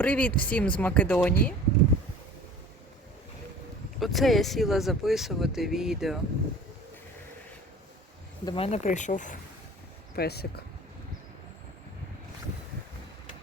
Привіт всім з Македонії. Оце я сіла записувати відео. До мене прийшов песик.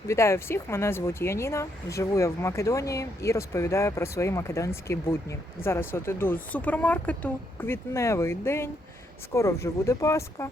Вітаю всіх! Мене звуть Яніна. Живу я в Македонії і розповідаю про свої македонські будні. Зараз от іду з супермаркету, квітневий день. Скоро вже буде Пасха,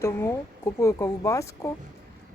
тому купую ковбаску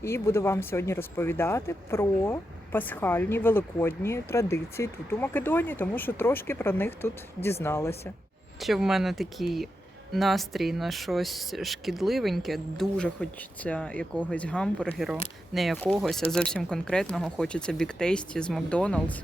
і буду вам сьогодні розповідати про пасхальні великодні традиції тут у Македонії, тому що трошки про них тут дізналася. Чи в мене такий настрій на щось шкідливеньке, дуже хочеться якогось гамбургеру, не якогось, а зовсім конкретного. Хочеться Tasty з Макдоналдс.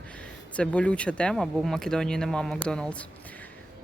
Це болюча тема, бо в Македонії нема Макдоналдс.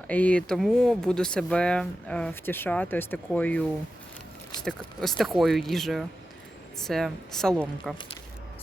І тому буду себе е, втішати ось такою, ось, так, ось такою їжею. Це соломка.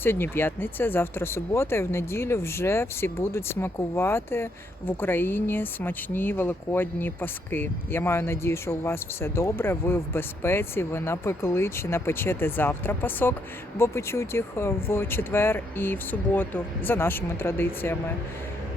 Сьогодні п'ятниця, завтра субота, і в неділю вже всі будуть смакувати в Україні смачні великодні паски. Я маю надію, що у вас все добре. Ви в безпеці, ви напекли чи напечете завтра пасок, бо печуть їх в четвер і в суботу за нашими традиціями.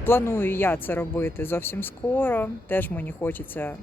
Планую я це робити зовсім скоро. Теж мені хочеться,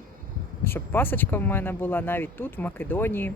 щоб пасочка в мене була навіть тут, в Македонії.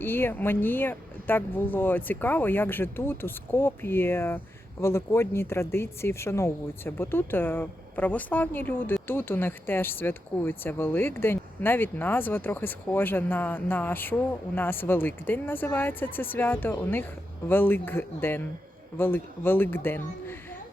І мені так було цікаво, як же тут, у Скоп'ї, великодні традиції вшановуються. Бо тут е, православні люди, тут у них теж святкується Великдень. Навіть назва трохи схожа на нашу. У нас Великдень називається це свято, у них Великден. Велик, Великден.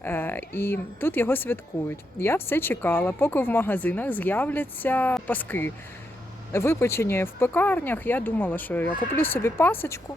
Е, І тут його святкують. Я все чекала, поки в магазинах з'являться паски випечені в пекарнях. Я думала, що я куплю собі пасочку.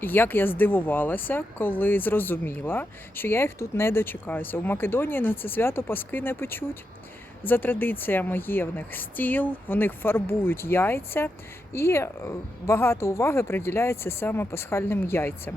Як я здивувалася, коли зрозуміла, що я їх тут не дочекаюся. У Македонії на це свято паски не печуть. За традиціями є в них стіл, в них фарбують яйця, і е, багато уваги приділяється саме пасхальним яйцям.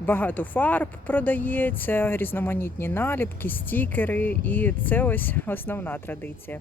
Багато фарб продається, різноманітні наліпки, стікери, і це ось основна традиція.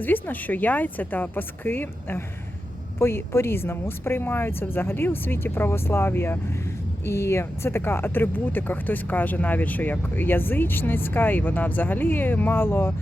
Звісно, що яйця та паски е, по- по-різному сприймаються взагалі у світі православ'я. І це така атрибутика, хтось каже навіть, що як язичницька, і вона взагалі мало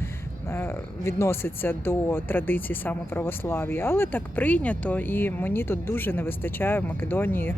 е, відноситься до традицій саме православ'я. Але так прийнято, і мені тут дуже не вистачає в Македонії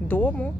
дому.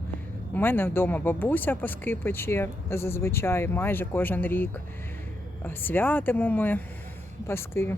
У мене вдома бабуся паски пече зазвичай майже кожен рік. Е, Святимо ми паски.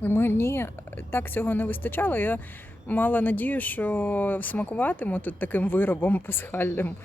Мені так цього не вистачало. Я мала надію, що смакуватиму тут таким виробом пасхальним.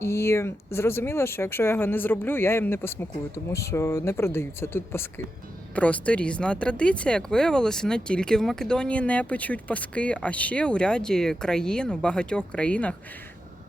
І зрозуміла, що якщо я його не зроблю, я їм не посмакую, тому що не продаються тут паски. Просто різна традиція, як виявилося, не тільки в Македонії не печуть паски, а ще у ряді країн, у багатьох країнах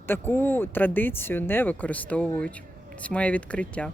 таку традицію не використовують. Це моє відкриття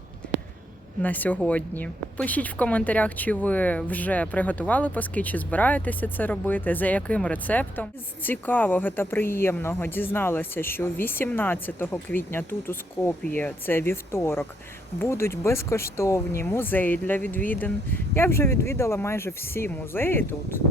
на сьогодні. Пишіть в коментарях, чи ви вже приготували паски, чи збираєтеся це робити, за яким рецептом. З цікавого та приємного дізналася, що 18 квітня тут у Скоп'ї, це вівторок, будуть безкоштовні музеї для відвідин. Я вже відвідала майже всі музеї тут.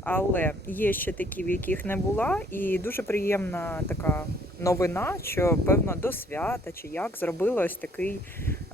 Але є ще такі, в яких не була, і дуже приємна така новина, що певно до свята чи як зробили ось такий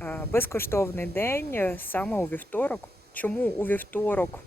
е, безкоштовний день е, саме у вівторок. Чому у вівторок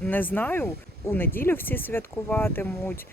не знаю. У неділю всі святкуватимуть,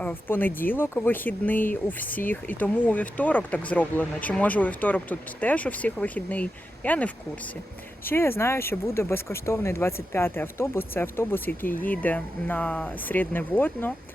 е, в понеділок вихідний у всіх, і тому у вівторок так зроблено. Чи може у вівторок тут теж у всіх вихідний? Я не в курсі. Ще я знаю, що буде безкоштовний 25-й автобус. Це автобус, який їде на Срідневодно. Е,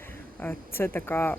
Це така е,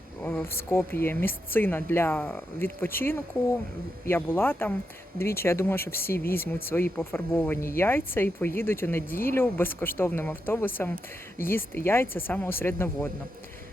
в Скоп'ї місцина для відпочинку. Я була там двічі. Я думаю, що всі візьмуть свої пофарбовані яйця і поїдуть у неділю безкоштовним автобусом їсти яйця саме у Срідноводно.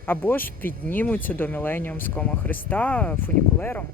Або ж піднімуться до Міленіумського Христа фунікулером.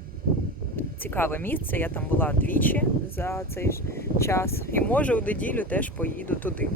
Цікаве місце. Я там була двічі за цей час. І може у неділю теж поїду туди.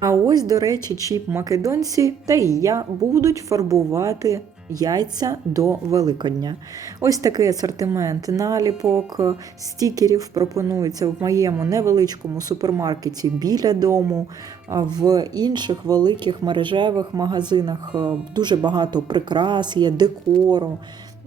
А ось, до речі, чіп македонці та і я будуть фарбувати яйця до Великодня. Ось такий асортимент наліпок, стікерів пропонується в моєму невеличкому супермаркеті біля дому. В інших великих мережевих магазинах е, дуже багато прикрас є, декору.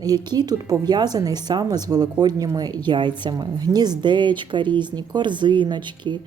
який тут пов'язаний саме з великодніми яйцями. Гніздечка різні, корзиночки.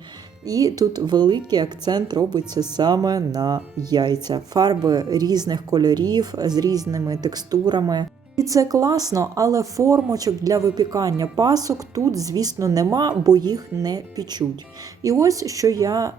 І тут великий акцент робиться саме на яйця. Фарби різних кольорів з різними текстурами. І це класно, але формочок для випікання пасок тут, звісно, нема, бо їх не пічуть. І ось що я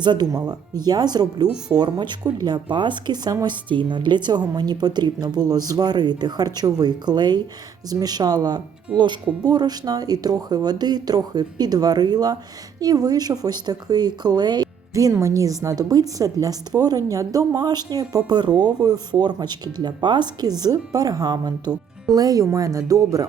задумала: я зроблю формочку для паски самостійно. Для цього мені потрібно було зварити харчовий клей, змішала ложку борошна і трохи води, трохи підварила, і вийшов ось такий клей. Він мені знадобиться для створення домашньої паперової формочки для паски з пергаменту. Клей у мене добре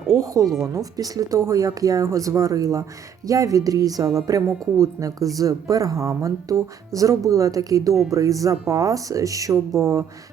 охолонув після того, як я його зварила. Я відрізала прямокутник з пергаменту, зробила такий добрий запас, щоб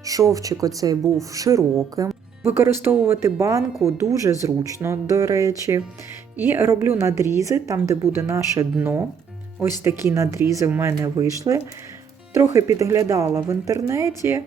шовчик оцей був широким. Використовувати банку дуже зручно, до речі. І роблю надрізи там, де буде наше дно. Ось такі надрізи в мене вийшли. Трохи підглядала в інтернеті,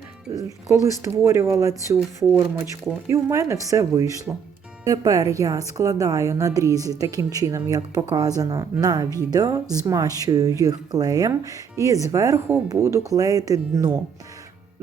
коли створювала цю формочку, і у мене все вийшло. Тепер я складаю надрізи таким чином, як показано на відео, змащую їх клеєм і зверху буду клеїти дно.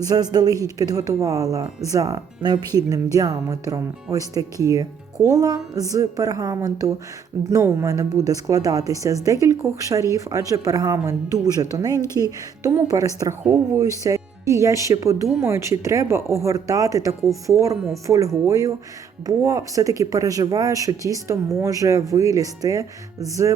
Заздалегідь підготувала за необхідним діаметром ось такі кола з пергаменту. Дно у мене буде складатися з декількох шарів, адже пергамент дуже тоненький, тому перестраховуюся. І я ще подумаю, чи треба огортати таку форму фольгою, бо все-таки переживаю, що тісто може вилізти з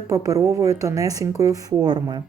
паперової тонесенької форми.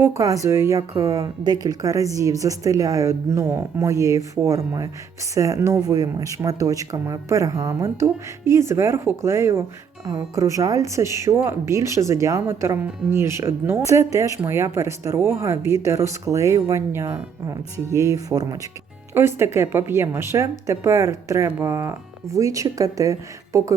Показую, як е, декілька разів застеляю дно моєї форми все новими шматочками пергаменту і зверху клею е, кружальце, що більше за діаметром, ніж дно. Це теж моя пересторога від розклеювання цієї формочки. Ось таке пап'є-маше. Тепер треба вичекати, поки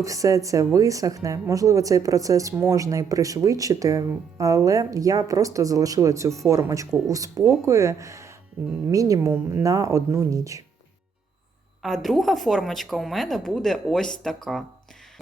все це висохне. Можливо, цей процес можна і пришвидшити, але я просто залишила цю формочку у спокої мінімум на одну ніч. А друга формочка у мене буде ось така.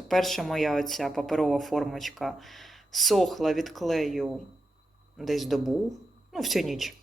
Перша моя оця паперова формочка сохла від клею десь добу, ну, всю ніч.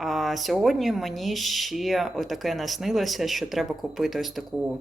А сьогодні мені ще таке наснилося, що треба купити ось таку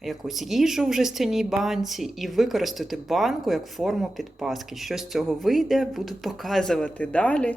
якусь їжу в жестяній банці і використати банку як форму підпаски. Що з цього вийде, буду показувати далі.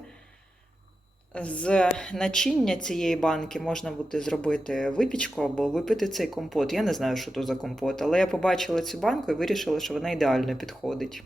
З начиння цієї банки можна буде зробити випічку або випити цей компот. Я не знаю, що то за компот, але я побачила цю банку і вирішила, що вона ідеально підходить.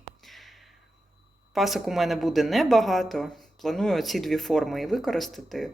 Пасок у мене буде небагато. Планую ці дві форми і використати.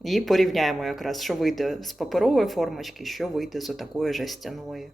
І порівняємо якраз, що вийде з паперової формочки, що вийде з отакої жестяної.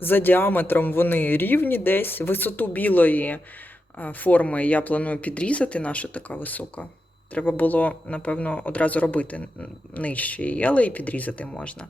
За діаметром вони рівні десь. Висоту білої форми я планую підрізати, наша така висока. Треба було, напевно, одразу робити нижче але і підрізати можна.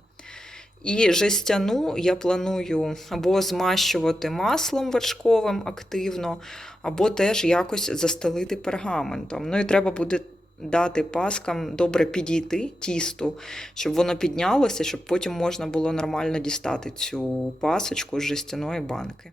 І жестяну я планую або змащувати маслом вершковим активно, або теж якось застелити пергаментом. Ну і треба буде дати паскам добре підійти тісту, щоб воно піднялося, щоб потім можна було нормально дістати цю пасочку з жестяної банки.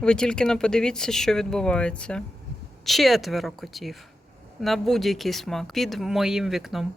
Ви тільки не подивіться, що відбувається. Четверо котів на будь-який смак під моїм вікном.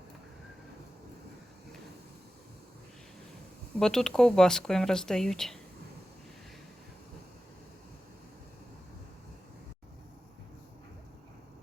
Бо тут ковбаску їм роздають.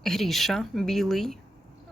Гріша білий,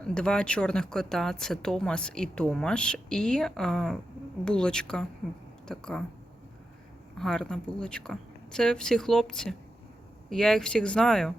два чорних кота це Томас і Томаш, і а, булочка така гарна булочка. Це всі хлопці. Я їх всіх знаю.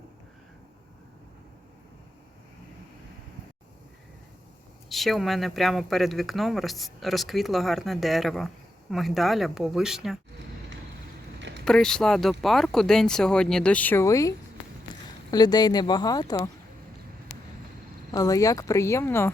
Ще у мене прямо перед вікном розквітло гарне дерево. Мигдаль або вишня. Прийшла до парку. День сьогодні дощовий. Людей небагато. Але як приємно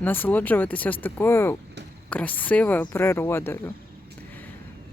насолоджуватися ось такою красивою природою.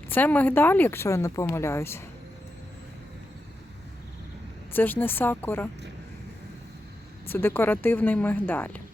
Це мигдаль, якщо я не помиляюсь. Це ж не сакура. Це декоративний мигдаль.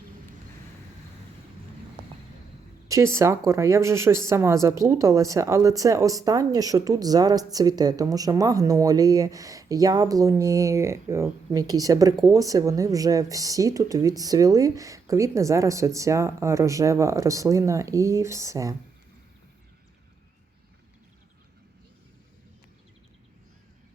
Чи сакура. Я вже щось сама заплуталася, але це останнє, що тут зараз цвіте, тому що магнолії, яблуні, е, якісь абрикоси, вони вже всі тут відцвіли. Квітне зараз оця рожева рослина і все.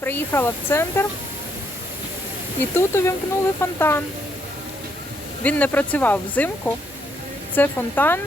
Приїхала в центр, і тут увімкнули фонтан. Він не працював взимку. Це фонтан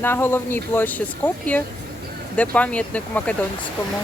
на головній площі Скоп'є, де пам'ятник Македонському.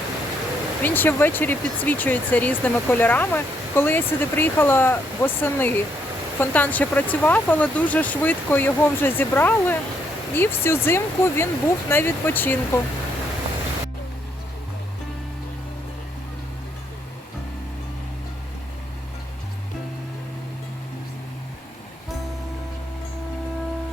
Він ще ввечері підсвічується різними кольорами. Коли я сюди приїхала восени, фонтан ще працював, але дуже швидко його вже зібрали. І всю зимку він був на відпочинку.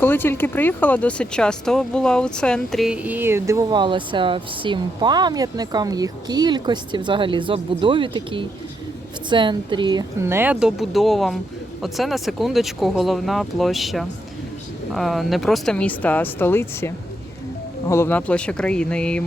Коли тільки приїхала, досить часто була у центрі і дивувалася всім пам'ятникам, їх кількості, взагалі забудові такій в центрі, недобудовам. Оце на секундочку головна площа. Не просто міста, а столиці. Головна площа країни. І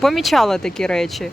помічала такі речі.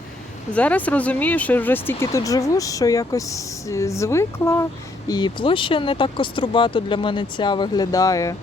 Зараз розумію, що вже стільки тут живу, що якось е, звикла. І площа не так кострубато для мене ця виглядає.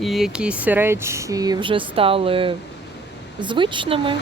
І якісь речі вже стали звичними,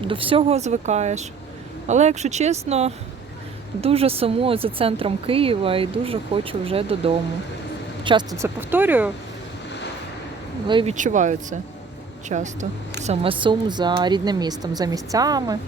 до всього звикаєш. Але, якщо чесно, дуже сумую за центром Києва і дуже хочу вже додому. Часто це повторюю, але відчуваю це часто. Саме сум за рідним містом, за місцями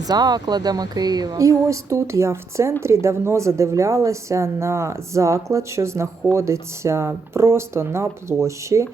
закладами Києва. І ось тут я в центрі давно задивлялася на заклад, що знаходиться просто на площі,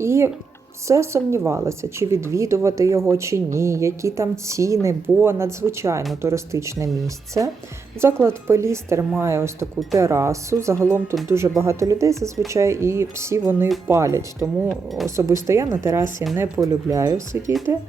і все сумнівалася, чи відвідувати його, чи ні, які там ціни, бо надзвичайно туристичне місце. Заклад Пелістер має ось таку терасу. Загалом тут дуже багато людей зазвичай, і всі вони палять. Тому особисто я на терасі не полюбляю сидіти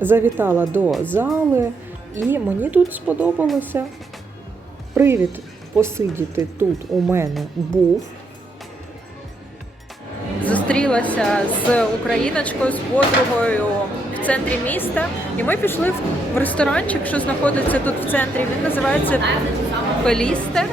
завітала до зали, і мені тут сподобалося. Привід посидіти тут у мене був. Зустрілася з україночкою, з подругою в центрі міста, і ми пішли в ресторанчик, що знаходиться тут в центрі. Він називається Пелістер.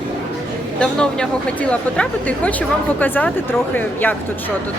Давно в нього хотіла потрапити і хочу вам показати трохи, як тут, що тут.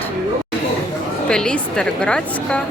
Пелістер Градська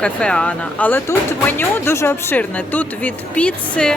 кафе Ана. Але тут меню дуже обширне. Тут від піци,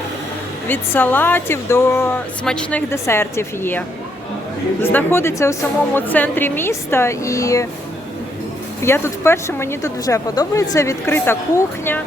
від салатів до смачних десертів є. Знаходиться у самому центрі міста, і я тут вперше, мені тут вже подобається відкрита кухня,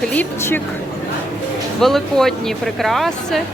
хлібчик, великодні прикраси.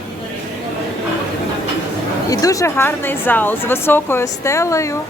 І дуже гарний зал з високою стелею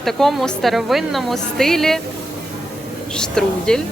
в такому старовинному стилі штрудель.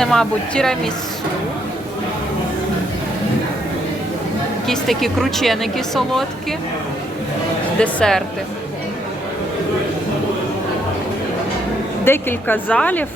Це, мабуть, тірамісу. Якісь такі крученики солодкі, десерти. Декілька залів.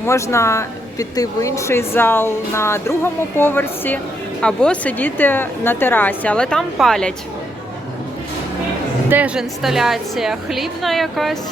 Можна піти в інший зал на другому поверсі або сидіти на терасі, але там палять. Теж інсталяція хлібна якась.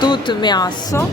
Тут м'ясо.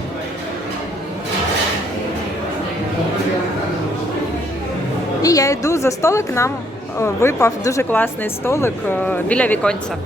І я йду за столик, нам е, випав дуже класний столик е, біля віконця.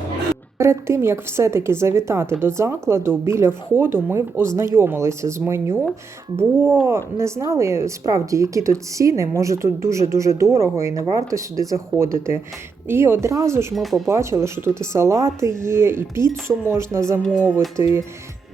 Перед тим як все-таки завітати до закладу, біля входу ми ознайомилися з меню, бо не знали справді, які тут ціни. Може тут дуже-дуже дорого і не варто сюди заходити. І одразу ж ми побачили, що тут і салати є, і піцу можна замовити,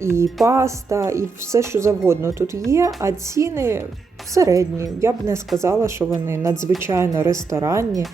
і паста, і все, що завгодно тут є. А ціни середні. Я б не сказала, що вони надзвичайно ресторанні.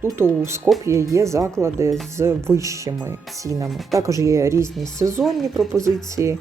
Тут у Скоп'є є заклади з вищими цінами. Також є різні сезонні пропозиції.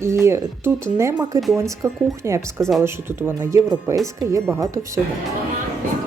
І тут не македонська кухня, я б сказала, що тут вона європейська, є багато всього.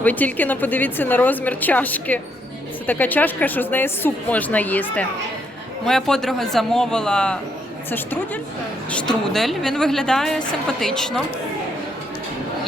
Ви тільки не подивіться на розмір чашки. Це така чашка, що з неї суп можна їсти. Моя подруга замовила це штрудель. Штрудель. Він виглядає симпатично.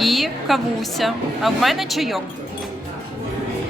І кавуся. А в мене чайок.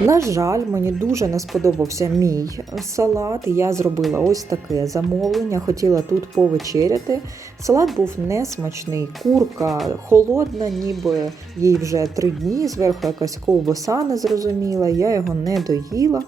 На жаль, мені дуже не сподобався мій салат. Я зробила ось таке замовлення. Хотіла тут повечеряти. Салат був несмачний, курка холодна, ніби їй вже три дні. Зверху якась ковбаса незрозуміла. Я його не доїла.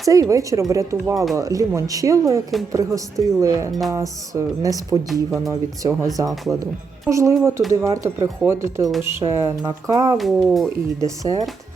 Цей вечір врятувало лімончелло, яким пригостили нас несподівано від цього закладу. Можливо, туди варто приходити лише на каву і десерт.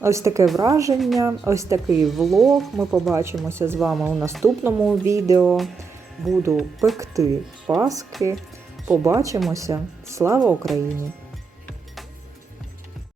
Ось таке враження, ось такий влог. Ми побачимося з вами у наступному відео. Буду пекти паски. Побачимося. Слава Україні!